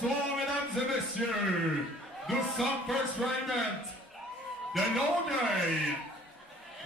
Bonsoir, mesdames et messieurs. Nous sommes First The de Longueuil.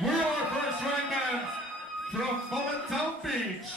We are First Fragment from Fomentown Beach.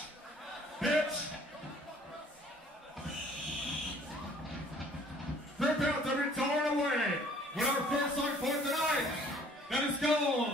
Bitch. Prepare to return away with our first song for tonight. That is called